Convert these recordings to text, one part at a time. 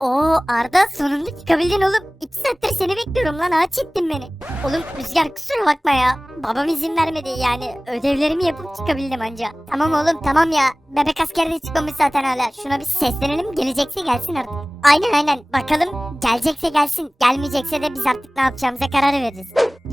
Oo Arda sonunda çıkabildin oğlum. İki saattir seni bekliyorum lan aç ettin beni. Oğlum Rüzgar kusura bakma ya. Babam izin vermedi yani ödevlerimi yapıp çıkabildim anca. Tamam oğlum tamam ya. Bebek askerde çıkmamış zaten hala. Şuna bir seslenelim gelecekse gelsin artık. Aynen aynen bakalım gelecekse gelsin. Gelmeyecekse de biz artık ne yapacağımıza karar veririz.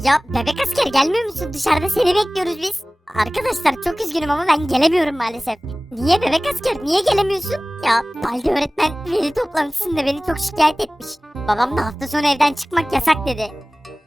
Ya bebek asker gelmiyor musun? Dışarıda seni bekliyoruz biz. Arkadaşlar çok üzgünüm ama ben gelemiyorum maalesef. Niye bebek asker? Niye gelemiyorsun? Ya Baldi öğretmen veli toplantısında beni çok şikayet etmiş. Babam da hafta sonu evden çıkmak yasak dedi.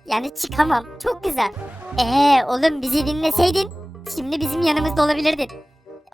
Yani çıkamam. Çok güzel. Ee oğlum bizi dinleseydin şimdi bizim yanımızda olabilirdin.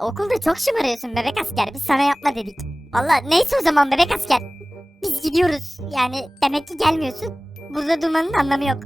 Okulda çok şımarıyorsun bebek asker. Biz sana yapma dedik. Valla neyse o zaman bebek asker. Biz gidiyoruz. Yani demek ki gelmiyorsun. Burada durmanın anlamı yok.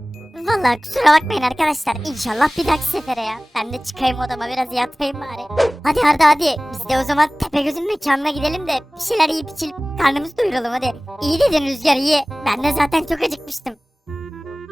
Vallahi kusura bakmayın arkadaşlar. İnşallah bir dahaki sefere ya. Ben de çıkayım odama biraz yatayım bari. Hadi Arda hadi. Biz de o zaman Tepegöz'ün mekanına gidelim de bir şeyler yiyip içilip karnımızı doyuralım hadi. İyi dedin Rüzgar iyi. Ben de zaten çok acıkmıştım.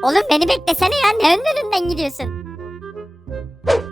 Oğlum beni beklesene ya. Ne önden önden gidiyorsun?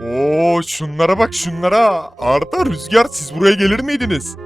Oo şunlara bak şunlara. Arda Rüzgar siz buraya gelir miydiniz?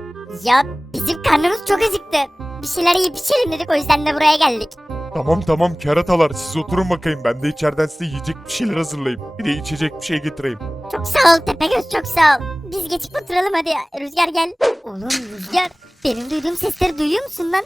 Ya bizim karnımız çok acıktı. Bir şeyler yiyip içelim dedik o yüzden de buraya geldik. Tamam tamam keratalar siz oturun bakayım ben de içeriden size yiyecek bir şeyler hazırlayayım. Bir de içecek bir şey getireyim. Çok sağ ol Tepegöz çok sağ ol. Biz geçip oturalım hadi Rüzgar gel. Oğlum Rüzgar benim duyduğum sesleri duyuyor musun lan?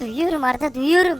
Duyuyorum Arda duyuyorum.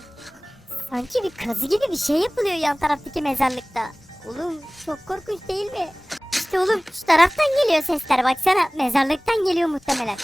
Sanki bir kazı gibi bir şey yapılıyor yan taraftaki mezarlıkta. Oğlum çok korkunç değil mi? İşte oğlum şu taraftan geliyor sesler baksana mezarlıktan geliyor muhtemelen.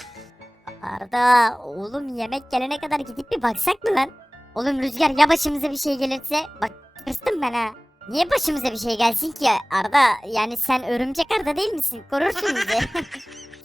Arda oğlum yemek gelene kadar gidip bir baksak mı lan? Oğlum Rüzgar ya başımıza bir şey gelirse bak tırstım ben ha. Niye başımıza bir şey gelsin ki Arda? Yani sen örümcek Arda değil misin? Korursun bizi.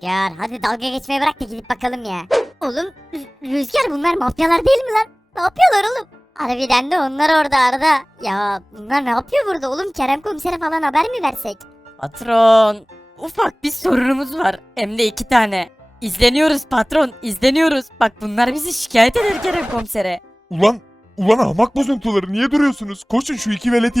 Rüzgar hadi dalga geçmeyi bırak da gidip bakalım ya. Oğlum Rü- Rüzgar bunlar mafyalar değil mi lan? Ne yapıyorlar oğlum? Harbiden de onlar orada Arda. Ya bunlar ne yapıyor burada oğlum? Kerem komisere falan haber mi versek? Patron, ufak bir sorunumuz var. Hem de iki tane. İzleniyoruz patron, izleniyoruz. Bak bunlar bizi şikayet eder Kerem komisere. Ulan ulan ahmak bozuntuları niye duruyorsunuz? Koşun şu iki veleti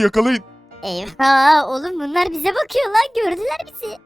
yakalayın. Eyvah oğlum bunlar bize bakıyor lan gördüler bizi.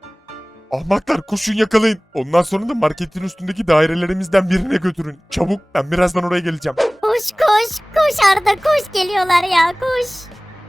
Ahmaklar koşun yakalayın. Ondan sonra da marketin üstündeki dairelerimizden birine götürün. Çabuk ben birazdan oraya geleceğim. Koş koş koş Arda koş geliyorlar ya koş.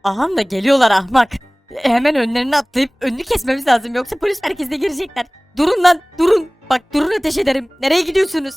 Aham da geliyorlar ahmak. Hemen önlerine atlayıp önünü kesmemiz lazım yoksa polis merkezine girecekler. Durun lan durun. Bak durun ateş ederim. Nereye gidiyorsunuz?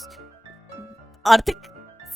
Artık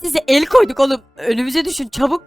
size el koyduk oğlum. Önümüze düşün çabuk.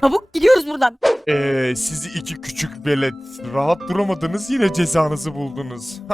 Çabuk gidiyoruz buradan. Eee sizi iki küçük velet. Rahat duramadınız yine cezanızı buldunuz.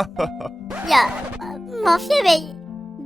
Ya mafya bey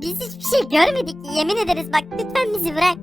biz hiçbir şey görmedik yemin ederiz bak lütfen bizi bırak.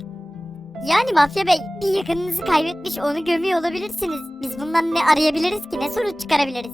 Yani mafya bey bir yakınınızı kaybetmiş onu gömüyor olabilirsiniz. Biz bundan ne arayabiliriz ki ne sonuç çıkarabiliriz?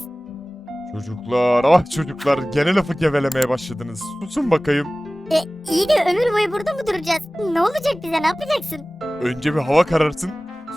çocuklar ah çocuklar gene lafı gevelemeye başladınız. Susun bakayım. E iyi de ömür boyu burada mı duracağız? Ne olacak bize ne yapacaksın? Önce bir hava kararsın.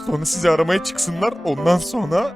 Sonra sizi aramaya çıksınlar. Ondan sonra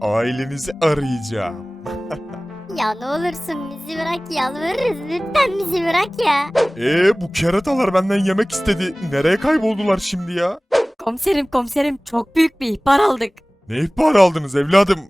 ailenizi arayacağım. Ya ne olursun bizi bırak yalvarırız lütfen bizi bırak ya. Ee bu keratalar benden yemek istedi. Nereye kayboldular şimdi ya? Komiserim komiserim çok büyük bir ihbar aldık. Ne ihbar aldınız evladım?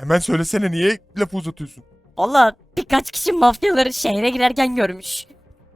Hemen söylesene niye lafı uzatıyorsun? Valla birkaç kişi mafyaları şehre girerken görmüş.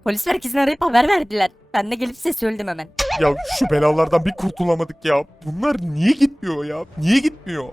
Polis merkezine arayıp haber verdiler. Ben de gelip size söyledim hemen. Ya şu belalardan bir kurtulamadık ya. Bunlar niye gitmiyor ya? Niye gitmiyor?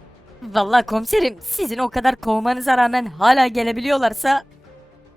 Valla komiserim sizin o kadar kovmanıza rağmen hala gelebiliyorlarsa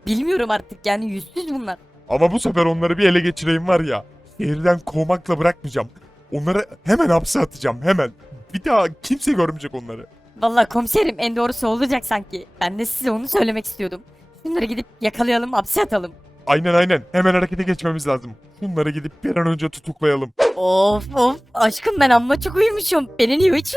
bilmiyorum artık yani yüzsüz bunlar. Ama bu sefer onları bir ele geçireyim var ya. Şehirden kovmakla bırakmayacağım. Onları hemen hapse atacağım hemen. Bir daha kimse görmeyecek onları. Valla komiserim en doğrusu olacak sanki. Ben de size onu söylemek istiyordum. Şunları gidip yakalayalım hapse atalım. Aynen aynen. Hemen harekete geçmemiz lazım. Şunları gidip bir an önce tutuklayalım. Of of aşkım ben amma çok uyumuşum. Beni niye hiç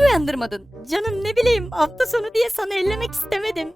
uyandırmadın? Canım ne bileyim hafta sonu diye sana ellemek istemedim.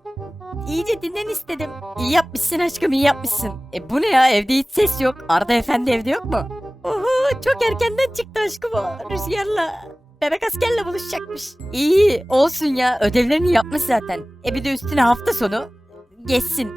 İyice dinlen istedim. İyi yapmışsın aşkım iyi yapmışsın. E bu ne ya evde hiç ses yok. Arda efendi evde yok mu? Oho çok erkenden çıktı aşkım o rüzgarla. Bebek askerle buluşacakmış. İyi olsun ya ödevlerini yapmış zaten. E bir de üstüne hafta sonu geçsin.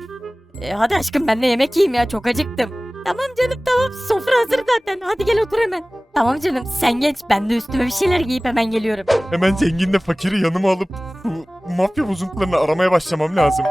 E, hadi aşkım ben de yemek yiyeyim ya çok acıktım. Tamam canım tamam sofra hazır zaten hadi gel otur hemen. Tamam canım sen geç ben de üstüme bir şeyler giyip hemen geliyorum. Hemen zenginle fakiri yanıma alıp şu mafya bozuntularını aramaya başlamam lazım.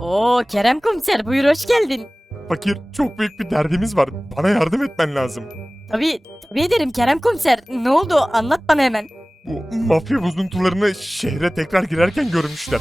Oo Kerem komiser buyur hoş geldin. Fakir çok büyük bir derdimiz var. Bana yardım etmen lazım. Tabii, tabii ederim Kerem komiser. Ne oldu? Anlat bana hemen. Bu mafya bozuntularını şehre tekrar girerken görmüşler.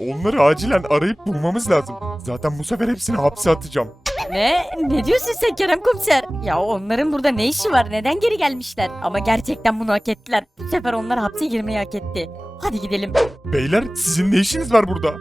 Onları acilen arayıp bulmamız lazım. Zaten bu sefer hepsini hapse atacağım. Ne? Ne diyorsun sen Kerem komiser? Ya onların burada ne işi var? Neden geri gelmişler? Ama gerçekten bunu hak ettiler. Bu sefer onlar hapse girmeyi hak etti. Hadi gidelim. Beyler sizin ne işiniz var burada?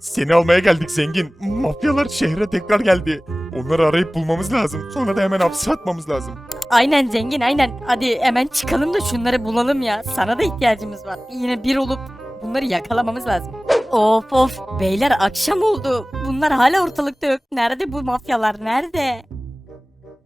Seni almaya geldik zengin. Mafyalar şehre tekrar geldi. Onları arayıp bulmamız lazım. Sonra da hemen hapse atmamız lazım. Aynen zengin aynen. Hadi hemen çıkalım da şunları bulalım ya. Sana da ihtiyacımız var. Yine bir olup bunları yakalamamız lazım. Of of beyler akşam oldu. Bunlar hala ortalıkta yok. Nerede bu mafyalar nerede?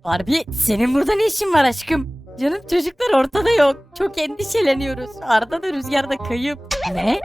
Barbie senin burada ne işin var aşkım? Canım çocuklar ortada yok. Çok endişeleniyoruz. Arda da rüzgarda kayıp. Ne?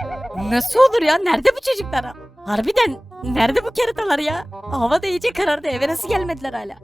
Nasıl olur ya? Nerede bu çocuklar? Harbiden nerede bu keratalar ya? Hava da iyice karardı. Eve nasıl gelmediler hala?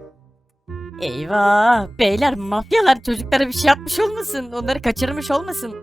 Eyvah! Beyler mafyalar çocuklara bir şey yapmış olmasın. Onları kaçırmış olmasın.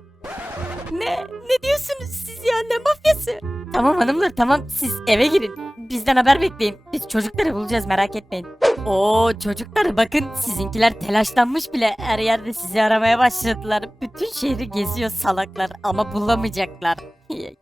Ne? Ne diyorsunuz siz ya? Ne mafyası? Tamam hanımlar tamam siz eve girin. Bizden haber bekleyin. Biz çocukları bulacağız merak etmeyin. Oo çocuklar bakın sizinkiler telaşlanmış bile. Her yerde sizi aramaya başladılar. Bütün şehri geziyor salaklar ama bulamayacaklar.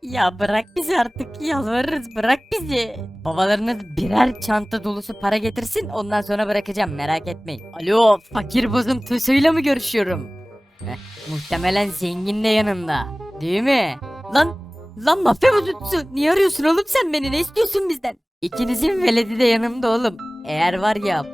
Ya, bırak bizi artık yalvarırız bırak bizi. Babalarınız birer çanta dolusu para getirsin ondan sonra bırakacağım merak etmeyin. Alo fakir bozuntusuyla mı görüşüyorum? Heh, muhtemelen zengin de yanında. Değil mi? Lan lan mafya bozuntusu niye arıyorsun oğlum sen beni ne istiyorsun bizden? İkinizin veledi de yanımda oğlum. Eğer var ya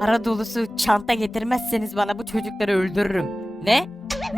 para dolusu çanta getirmezseniz bana bu çocukları öldürürüm. Ne?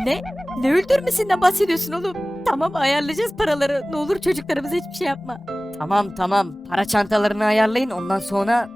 Ne? Ne öldürmesinden bahsediyorsun oğlum? Tamam ayarlayacağız paraları. Ne olur çocuklarımıza hiçbir şey yapma. Tamam tamam. Para çantalarını ayarlayın ondan sonra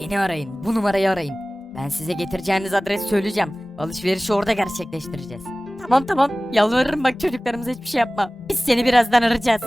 beni arayın. Bu numarayı arayın. Ben size getireceğiniz adresi söyleyeceğim. Alışverişi orada gerçekleştireceğiz. Tamam tamam. Yalvarırım bak çocuklarımıza hiçbir şey yapma. Biz seni birazdan arayacağız.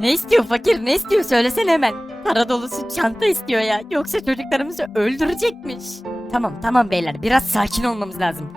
Ne istiyor fakir ne istiyor söylesene hemen. Para dolusu çanta istiyor ya. Yoksa çocuklarımızı öldürecekmiş. Tamam tamam beyler biraz sakin olmamız lazım.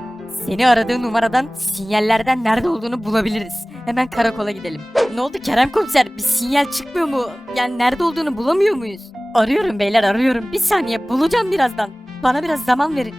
Seni aradığı numaradan sinyallerden nerede olduğunu bulabiliriz. Hemen karakola gidelim. Ne oldu Kerem komiser? Bir sinyal çıkmıyor mu? Yani nerede olduğunu bulamıyor muyuz? Arıyorum beyler arıyorum. Bir saniye bulacağım birazdan. Bana biraz zaman verin.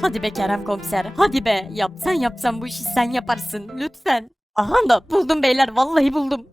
Hadi be Kerem komiser. Hadi be. Yapsan yapsan bu işi sen yaparsın. Lütfen. Aha da buldum beyler. Vallahi buldum.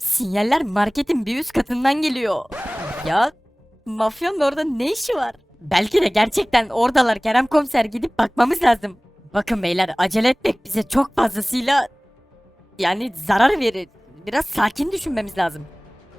Sinyaller marketin bir üst katından geliyor. Ya mafyanın orada ne işi var? Belki de gerçekten oradalar Kerem komiser gidip bakmamız lazım. Bakın beyler acele etmek bize çok fazlasıyla yani zarar verir. Biraz sakin düşünmemiz lazım.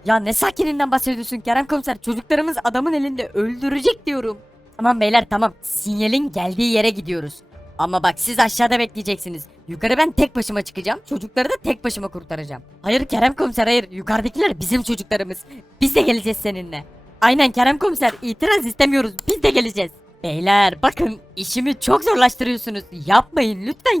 Ya ne sakininden bahsediyorsun Kerem komiser? Çocuklarımız adamın elinde öldürecek diyorum. Tamam beyler tamam. Sinyalin geldiği yere gidiyoruz. Ama bak siz aşağıda bekleyeceksiniz. Yukarı ben tek başıma çıkacağım. Çocukları da tek başıma kurtaracağım. Hayır Kerem komiser hayır. Yukarıdakiler bizim çocuklarımız. Biz de geleceğiz seninle. Aynen Kerem komiser itiraz istemiyoruz. Biz de geleceğiz. Beyler bakın işimi çok zorlaştırıyorsunuz. Yapmayın lütfen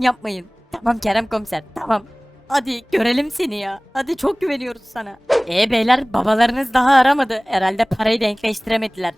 yapmayın. Tamam Kerem komiser tamam. Hadi görelim seni ya. Hadi çok güveniyoruz sana. E beyler babalarınız daha aramadı. Herhalde parayı denkleştiremediler.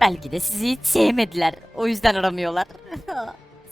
Belki de sizi hiç sevmediler. O yüzden aramıyorlar.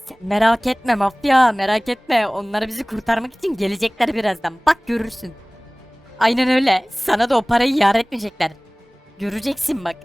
Sen merak etme mafya merak etme. Onlar bizi kurtarmak için gelecekler birazdan. Bak görürsün. Aynen öyle. Sana da o parayı yar etmeyecekler. Göreceksin bak.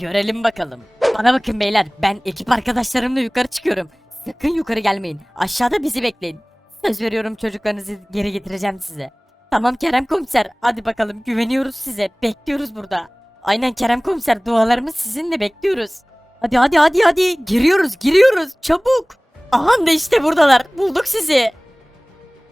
Görelim bakalım. Bana bakın beyler ben ekip arkadaşlarımla yukarı çıkıyorum. Sakın yukarı gelmeyin. Aşağıda bizi bekleyin. Söz veriyorum çocuklarınızı geri getireceğim size. Tamam Kerem komiser hadi bakalım güveniyoruz size. Bekliyoruz burada. Aynen Kerem komiser dualarımız sizinle bekliyoruz. Hadi hadi hadi hadi giriyoruz giriyoruz çabuk. Aha da işte buradalar bulduk sizi.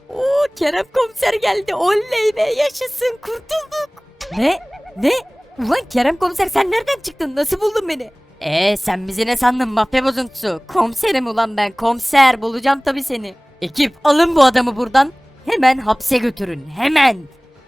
Oo Kerem komiser geldi oley be yaşasın kurtulduk. Ne? Ne? Ulan Kerem komiser sen nereden çıktın? Nasıl buldun beni? Ee sen bizi ne sandın mafya bozuntusu? Komiserim ulan ben komiser bulacağım tabii seni. Ekip alın bu adamı buradan. Hemen hapse götürün hemen.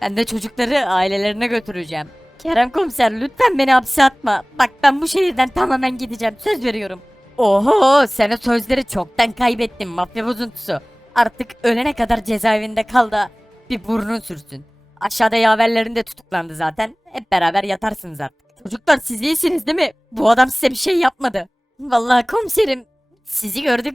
Ben de çocukları ailelerine götüreceğim. Kerem komiser lütfen beni hapse atma. Bak ben bu şehirden tamamen gideceğim söz veriyorum. Oho sen o sözleri çoktan kaybettin mafya bozuntusu. Artık ölene kadar cezaevinde kal da bir burnun sürsün. Aşağıda yaverlerin de tutuklandı zaten. Hep beraber yatarsınız artık. Çocuklar siz iyisiniz değil mi? Bu adam size bir şey yapmadı. Vallahi komiserim sizi gördük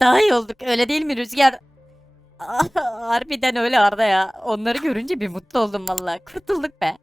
daha iyi olduk öyle değil mi Rüzgar? Harbiden öyle Arda ya. Onları görünce bir mutlu oldum vallahi. Kurtulduk be.